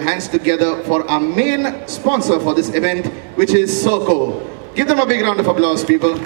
hands together for our main sponsor for this event, which is Circo. Give them a big round of applause, people.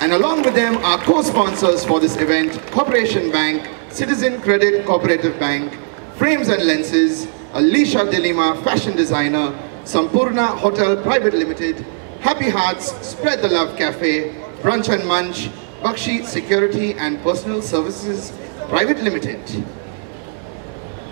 And along with them, our co-sponsors for this event, Corporation Bank, Citizen Credit Cooperative Bank, Frames and Lenses, Alicia Delima, fashion designer, Sampurna Hotel Private Limited, Happy Hearts, Spread the Love Cafe, Brunch and Munch, Bakshi Security and Personal Services Private Limited.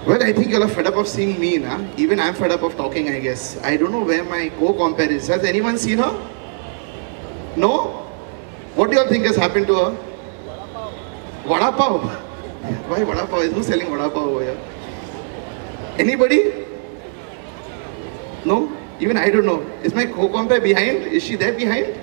Well, I think you're fed up of seeing me, na? Even I'm fed up of talking, I guess. I don't know where my co-compare is. Has anyone seen her? No? What do you all think has happened to her? Vada pav. Why vada pav? Who's selling vada pav over here? Anybody? No? Even I don't know. Is my co-compare behind? Is she there behind?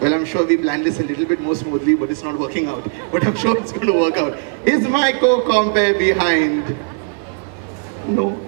Well, I'm sure we planned this a little bit more smoothly, but it's not working out. But I'm sure it's going to work out. Is my co-compare behind? No.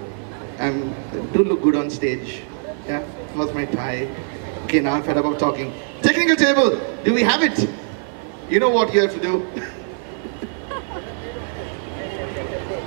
I'm do look good on stage. Yeah, was my tie. Okay, now I'm fed up of talking. Technical table, do we have it? You know what you have to do.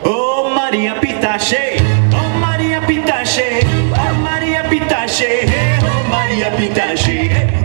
Oh Maria Pitache, oh Maria Pitache, oh Maria Pitache, oh Maria Pitache,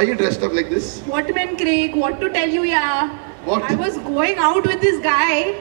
Why are you dressed up like this? What man, Craig? What to tell you, yeah? What? I was going out with this guy.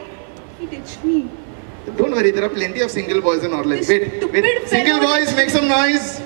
He ditched me. Don't worry, there are plenty of single boys in Orlando. Wait, wait. Single boys, make some noise.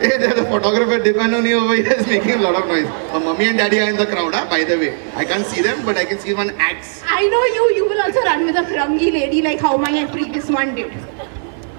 Hey, there's a photographer Dipanoni over here is making a lot of noise. Uh, mommy and daddy are in the crowd, huh? by the way. I can't see them, but I can see one axe. I know you. You will also run with a Firangi lady like how my previous one did.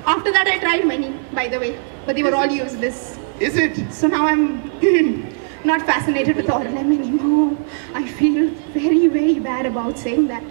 After that, I tried many, by the way, but they were all useless. Is it? So now I'm not fascinated with Orlem anymore. I feel very, very bad about saying that.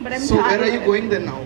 But I'm So where are you going then now?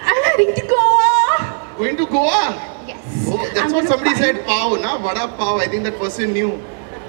I'm heading to Goa. Going to Goa? Yes. Oh, that's I'm what somebody said, Pau, na? Vada Pau. I think that person knew.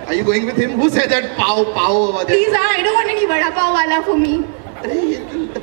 Are you going with him? Who said that Pau, Pau over there? Please, I don't want any vada pav wala for me.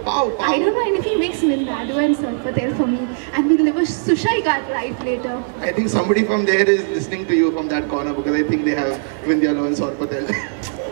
Hey, the Pau, Pau. I don't mind if he makes Nindadu and Sarpatel for me and we'll live a Susegad life later. I think somebody from there is listening to you from that corner because I think they have Vindaloo and Sorpatel.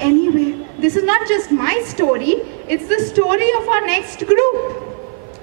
Anyway, this is not just my story, it's the story of our next group.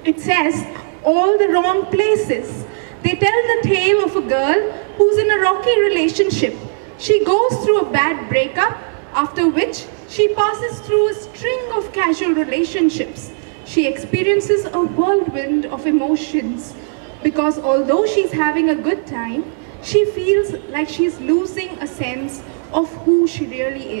It says, All the Wrong Places. They tell the tale of a girl who's in a rocky relationship. She goes through a bad breakup, after which she passes through a string of casual relationships. She experiences a whirlwind of emotions because although she's having a good time, she feels like she's losing a sense of who she really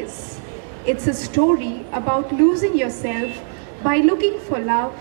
is. It's a story about losing yourself by looking for love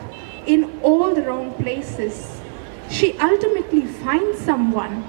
in all the wrong places. She ultimately finds someone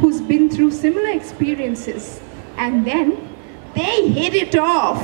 who's been through similar experiences and then they hit it off.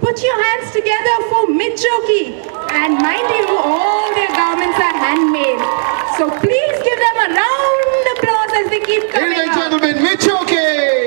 Put your hands together for Michoki. And mind you, all their garments are handmade. So please give them a round of applause as they keep coming Ladies and gentlemen, Michoke!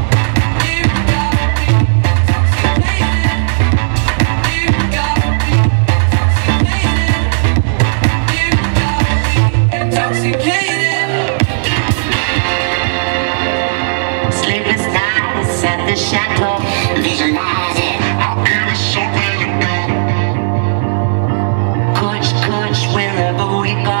Kuch, wherever we go.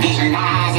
Visualize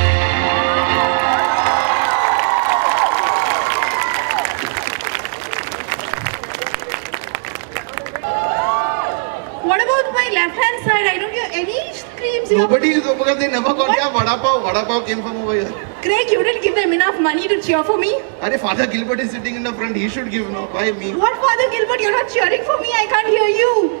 for me. Are Father Gilbert is sitting in the front. He should give no. Why me? What, Father Gilbert? You're not cheering for me. I can't hear you.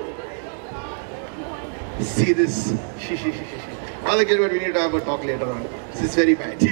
See this. Father Gilbert, we need to have a talk later on. This is very bad.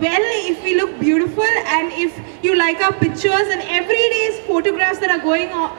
Well, if we look beautiful and if you like our pictures and everyday's photographs that are going on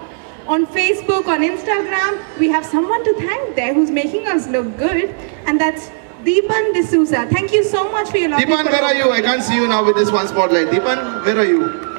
on Facebook, on Instagram, we have someone to thank there who's making us look good, and that's Deepan D'Souza. Thank you so much for your lovely Deepan, where are you? I can't see you now with this one spotlight. Deepan, where are you?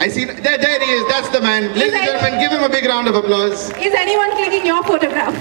I see. There, there he is. That's the man. Ladies and gentlemen, give him a big round of applause. Is anyone clicking your photograph?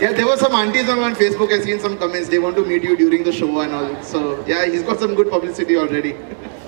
Yeah, there were some aunties on on Facebook. I seen some comments. They want to meet you during the show and all. So yeah, he's got some good publicity already.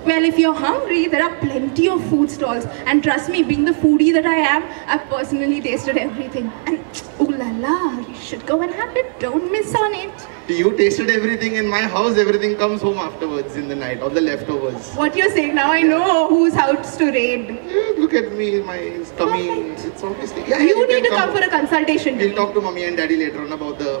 Well, if you're hungry, there are plenty of food stalls. And trust me, being the foodie that I am, I've personally tasted everything. And ooh la la, you should go and have it. Don't miss on it. You tasted everything in my house. Everything comes home afterwards in the night, all the leftovers. What you're saying now, I know whose house to raid. Yeah, look at me, my tummy. Perfect. It's obviously. Yeah, You can need to come for a consultation. We'll talk to mommy and daddy later on about the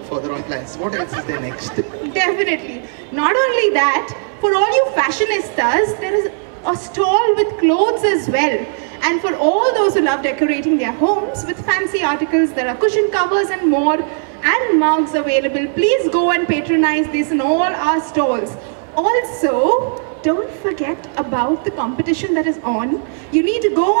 further on plans. What else is there next? Definitely. Not only that, for all you fashionistas, there is a stall with clothes as well. And for all those who love decorating their homes with fancy articles, there are cushion covers and more, and mugs available. Please go and patronize this in all our stalls. Also, don't forget about the competition that is on. You need to go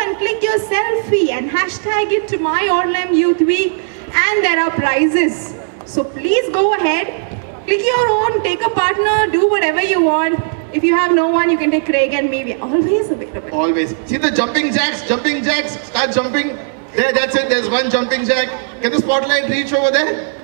and click your selfie and hashtag it to my Orlem Youth Week, and there are prizes. So please go ahead, click your own, take a partner, do whatever you want. If you have no one, you can take Craig and me. We're always available. Always. See the jumping jacks, jumping jacks, start jumping. There, that's it. There's one jumping jack. Can the spotlight reach over there?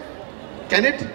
Can it?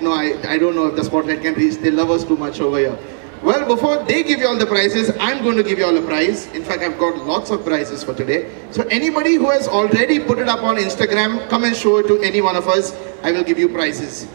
No, I, I don't know if the spotlight can reach. They love us too much over here. Well, before they give you all the prizes, I'm going to give you all a prize. In fact, I've got lots of prizes for today. So anybody who has already put it up on Instagram, come and show it to any one of us. I will give you prizes.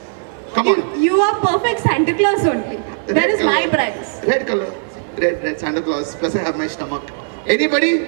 Come on. You, you are perfect Santa Claus only. Where Red is my color. prize? Red color. Red, red Santa Claus. Plus I have my stomach. Anybody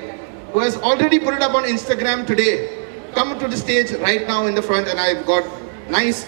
who has already put it up on Instagram today, come to the stage right now in the front and I've got nice,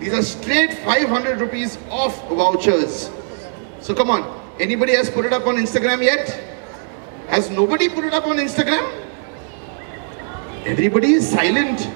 these are straight 500 rupees off vouchers. So come on, Anybody has put it up on Instagram yet? Has nobody put it up on Instagram? Everybody is silent.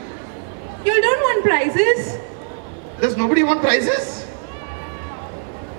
You don't want prizes? Does nobody want prizes?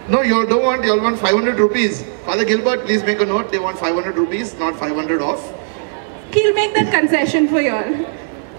No, you all don't want, you all want 500 rupees. Father Gilbert, please make a note. They want 500 rupees, not 500 off. He'll make that concession for you all.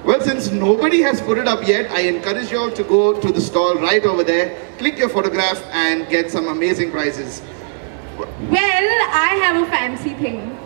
Well, since nobody has put it up yet, I encourage you all to go to the stall right over there, click your photograph, and get some amazing prizes. Well, I have a fancy thing.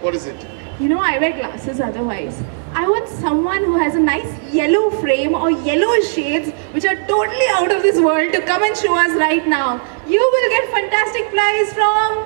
What is it? You know, I wear glasses otherwise. I want someone who has a nice yellow frame or yellow shades which are totally out of this world to come and show us right now. You will get fantastic prize from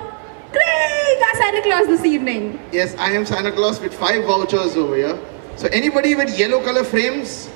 Craig, our Santa Claus this evening. Yes, I am Santa Claus with five vouchers over here. So anybody with yellow color frames?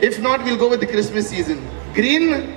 If not, we'll go with the Christmas season. Green?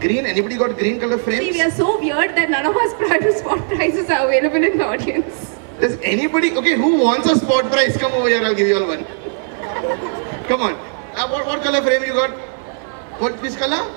Green? Anybody got green color See, frames? we are so weird that none of us private spot prizes are available in the audience. Does anybody, okay, who wants a spot prize? Come over here, I'll give you all one. Come on. Uh, what, what color frame you got? What, which color?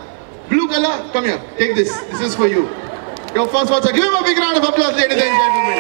Blue color? Come here, take this. This is for you. Your first voucher. Give him a big round of applause, ladies and gentlemen.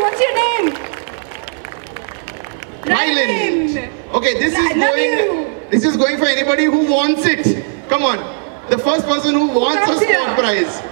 What's your name? Ryland. Okay, this is going. you. This is going for anybody who wants it. Come on, the first person who wants a spot prize.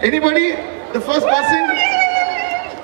Anybody? The first person.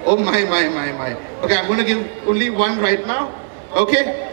Oh my my my my. Okay, I'm going to give only one right now. Okay,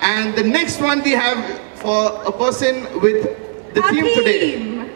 and the next one we have for a person with the theme today.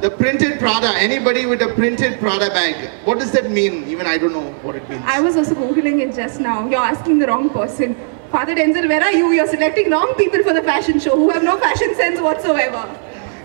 The printed Prada. Anybody with a printed Prada bag? What does that mean? Even I don't know what it means. I was also googling it just now. You're asking the wrong person. Father Denzel, where are you? You're selecting wrong people for the fashion show who have no fashion sense whatsoever.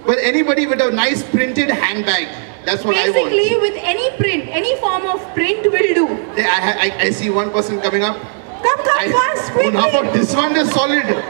Well, anybody with a nice printed handbag. That's what I want. Basically, with any print, any form of print will do. I, I, I see one person coming up. Come, come I, fast, oh, now quickly. about this one is solid.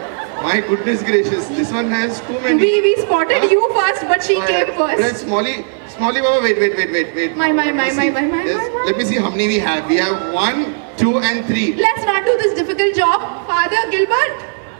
My goodness gracious, this one has too many. We, we spotted Huh? you first, but she Oh, came yeah. But first. Smally, Smally Baba, wait, wait, wait, wait, wait. My, my, my, my, my, my, Yes, my, my. Let me see how many we have. We have one, two, and three. Let's not do this difficult job. Father Gilbert,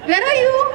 where are you?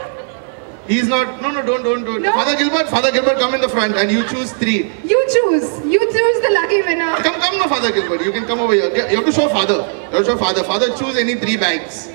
He's not. No, no, don't, don't, don't. No? Father Gilbert, Father Gilbert, come in the front, and you choose three. You choose. You choose the lucky winner. Come, come, no, Father Gilbert. You can come over here. You have to show Father. You have to show Father. Father, choose any three bags.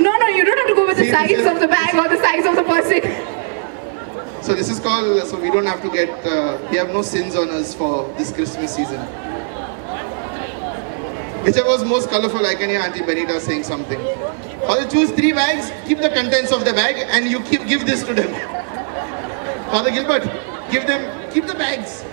No, no, you don't have to go with the See, this size of the bag or the size of the person. So this is called, so we don't have to get, uh, we have no sins on us for this Christmas season. Whichever was most colorful, I can hear Auntie Benita saying something. Father, choose three bags, keep the contents of the bag, and you keep give this to them. Father Gilbert, give them, keep the bags.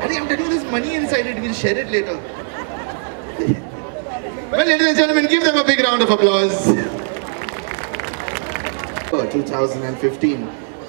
I think I'm telling you there's money inside it, we'll share it later. well, ladies and gentlemen, give them a big round of applause. Oh, 2015.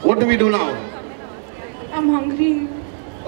What do we do now? I'm hungry.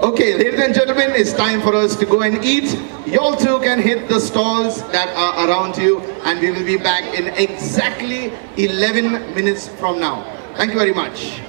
Okay, ladies and gentlemen, it's time for us to go and eat. Y'all too can hit the stalls that are around you, and we will be back in exactly 11 minutes from now. Thank you very much.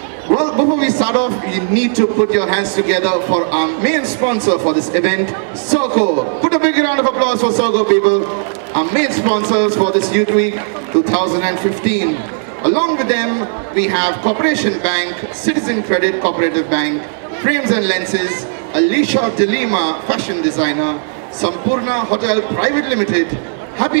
Well, before we start off, you need to put your hands together for our main sponsor for this event, Soco. Put a big round of applause for Soco, people. Our main sponsors for this Youth Week 2015. Along with them, we have Corporation Bank, Citizen Credit Cooperative Bank, Frames and Lenses, Alicia De Lima, fashion designer, Sampurna Hotel Private Limited, Happy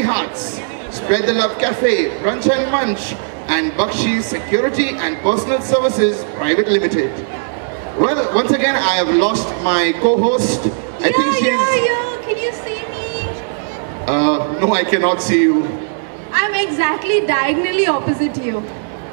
Hearts, Spread the Love Cafe, Brunch and Munch, and Bakshi Security and Personal Services Private Limited. Well, once again, I have lost my co-host. I think she's... yeah, yeah. Can you see me? Uh, no, I cannot see you. I'm exactly diagonally opposite you.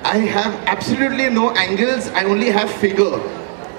I have absolutely no angles. I only have figure.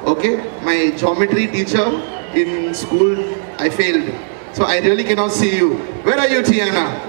Okay? My geometry teacher in school, I failed. So I really cannot see you. Where are you, Tiana?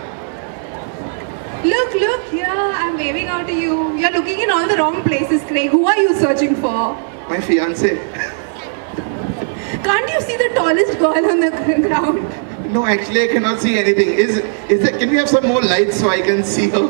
Look, look, yeah, I'm waving out to you. You're looking in all the wrong places, Craig. Who are you searching for? My fiance. Can't you see the tallest girl on the ground? No, actually, I cannot see anything. Is is there, Can we have some more lights so I can see her?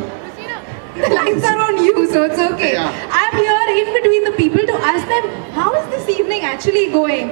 The lights are on you, so it's okay. Yeah. I'm here in between the people to ask them, how is this evening actually going?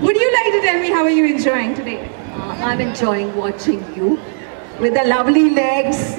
Would you like to tell me how are you enjoying today? Uh, I'm enjoying watching you with the lovely legs.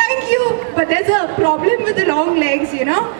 Thank you. But there's a problem with the long legs, you know?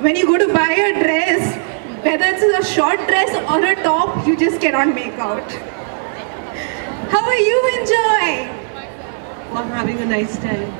when you go to buy a dress, whether it's a short dress or a top, you just cannot make out. How are you enjoying? I'm having a nice time.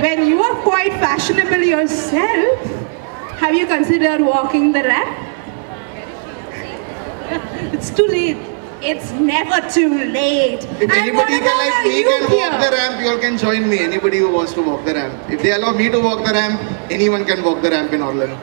When you are quite fashionable yourself, have you considered walking the ramp? It's too late. It's never too late. If anybody can like me youth can walk the ramp, you all can join me. Anybody who wants to walk the ramp. If they allow me to walk the ramp, anyone can walk the ramp in Orlando.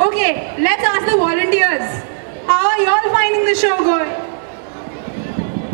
Okay, let's ask the volunteers. How are you all finding the show going?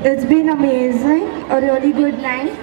It's been amazing, a really good night.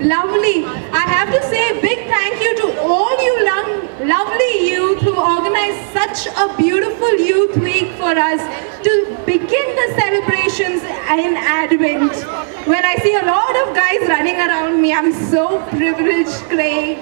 Lovely. I have to say a big thank you to all you lo- lovely youth who organized such a beautiful youth week for us to begin the celebrations in Advent. When I see a lot of guys running around me, I'm so privileged, Craig.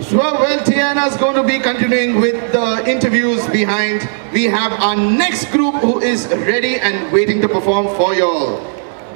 So, well, Tiana's going to be continuing with the interviews behind. We have our next group who is ready and waiting to perform for y'all.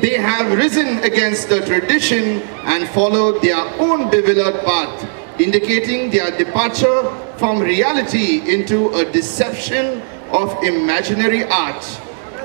They have risen against the tradition and followed their own bewildered path, indicating their departure from reality into a deception of imaginary art.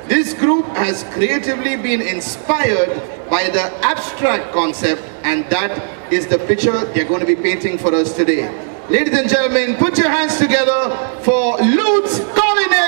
This group has creatively been inspired by the abstract concept and that is the picture they're going to be painting for us today. Ladies and gentlemen, put your hands together for Lutz Collinet!